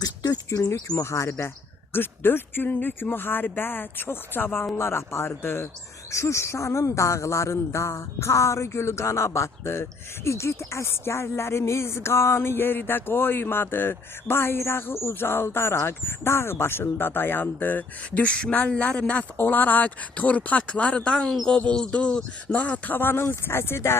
44 günlük müharibə. 44 günlük müharibə çox cavanlar apardı. Şuşanın dağlarında qarı gül qana batdı. İgid əskərlərimiz qanı yerdə qoymadı. Bayrağı ucaldaraq dağ başında dayandı. Düşmənlər məhv olaraq torpaqlardan qovuldu. Natavanın səsi də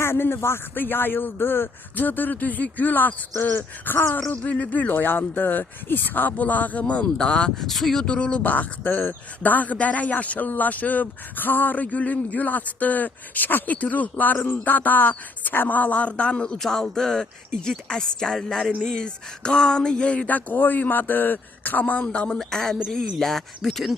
həmin vaxtı yayıldı. Cıdır düzü gül açdı. Xarı bülbül oyandı. İsa bulağımın da suyu durulu baxdı. Dağ dərə yaşıllaşıb, xarı gülüm gül açdı. Şəhid ruhlarında da səmalardan ucaldı. İgid əskərlərimiz qanı yerdə qoymadı. Komandamın əmri ilə bütün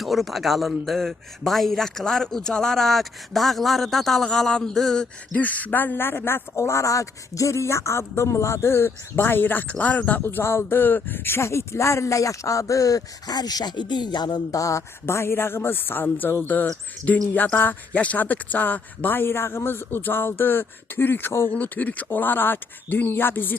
torpaq alındı. Bayraqlar ucalaraq dağlarda dalğalandı. Düşmənlər məhv olaraq geriyə addımladı. Bayraqlar da ucaldı. Şəhidlərlə yaşadı. Hər şəhidin yanında bayrağımız sancıldı. Dünyada yaşadıkça bayrağımız ucaldı. Türk oğlu Türk olaraq dünya bizi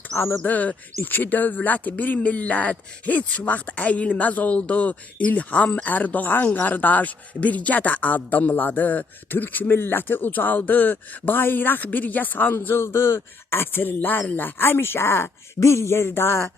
tanıdı. İki dövlət, bir millət heç vaxt əyilməz oldu. İlham Erdoğan qardaş birgə də addımladı. Türk milləti ucaldı. Bayraq birgə sancıldı. Əsrlərlə həmişə bir yerdə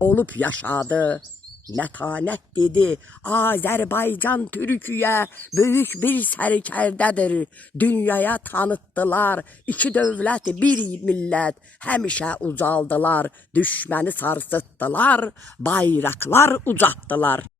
olub yaşadı. Mətanət dedi, Azərbaycan Türkiyə böyük bir sərkərdədir. Dünyaya tanıtdılar, iki dövlət, bir millət, həmişə ucaldılar, düşməni sarsıtdılar, bayraqlar ucatdılar.